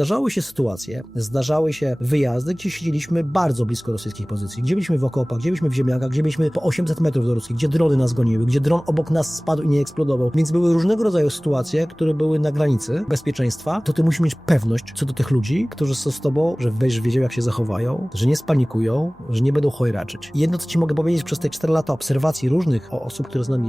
zdarzały się sytuacje, zdarzały się wyjazdy, gdzie siedzieliśmy bardzo blisko rosyjskich pozycji, gdzie byliśmy w okopach, gdzie byliśmy w ziemniakach, gdzie byliśmy po 800 metrów do ruskich, gdzie drony nas goniły, gdzie dron obok nas spadł i nie eksplodował. Więc były różnego rodzaju sytuacje, które były na granicy bezpieczeństwa. To ty musisz mieć pewność co do tych ludzi, którzy są z tobą, że będziesz wiedział, jak się zachowają, że nie spanikują, że nie będą chojraczyć. Jedno, co ci mogę powiedzieć przez te 4 lata obserwacji różnych osób, które z nami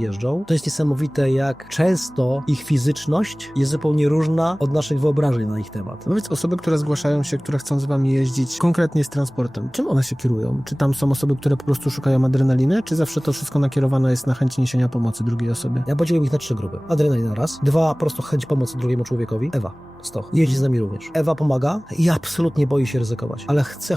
jeżdżą, to jest niesamowite, jak często ich fizyczność jest zupełnie różna od naszych wyobrażeń na ich temat. Wobec osoby, które zgłaszają się, które chcą z wami jeździć konkretnie z transportem, czym one się kierują? Czy tam są osoby, które po prostu szukają adrenaliny, czy zawsze to wszystko nakierowane jest na chęć niesienia pomocy drugiej osobie? Ja podzieliłem ich na trzy grupy. Adrenalina raz, dwa, po prostu chęć pomocy drugiemu człowiekowi. Ewa, Stoch, jeździ z nami również. Ewa pomaga i absolutnie boi się ryzykować, ale chce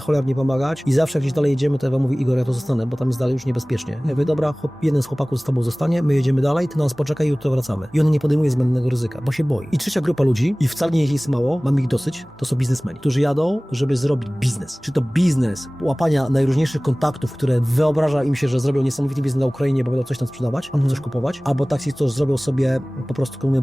cholernie pomagać i zawsze gdzieś dalej jedziemy, to Ewa mówi, Igor, ja tu zostanę, bo tam jest dalej już niebezpiecznie. Ja mówię, dobra, chłop, jeden z chłopaków z tobą zostanie, my jedziemy dalej, ty na nas poczekaj i jutro wracamy. I ona nie podejmuje zbędnego ryzyka, bo się boi. I trzecia grupa ludzi, i wcale nie jest mało, mam ich dosyć, to są biznesmeni, którzy jadą, żeby zrobić biznes. Czy to biznes łapania najróżniejszych kontaktów, które wyobraża im się, że zrobią niesamowity biznes na Ukrainie, bo będą coś tam sprzedawać, albo coś kupować, albo taksi, co zrobią sobie po prostu komują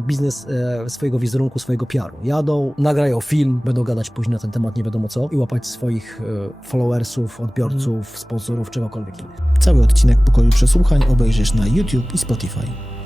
biznes e, swojego wizerunku, swojego PR-u. Jadą, nagrają film, będą gadać później na ten temat, nie wiadomo co, i łapać swoich e, followersów, odbiorców, sponsorów, czegokolwiek innego. Cały odcinek Pokoju Przesłuchań obejrzysz na YouTube i Spotify.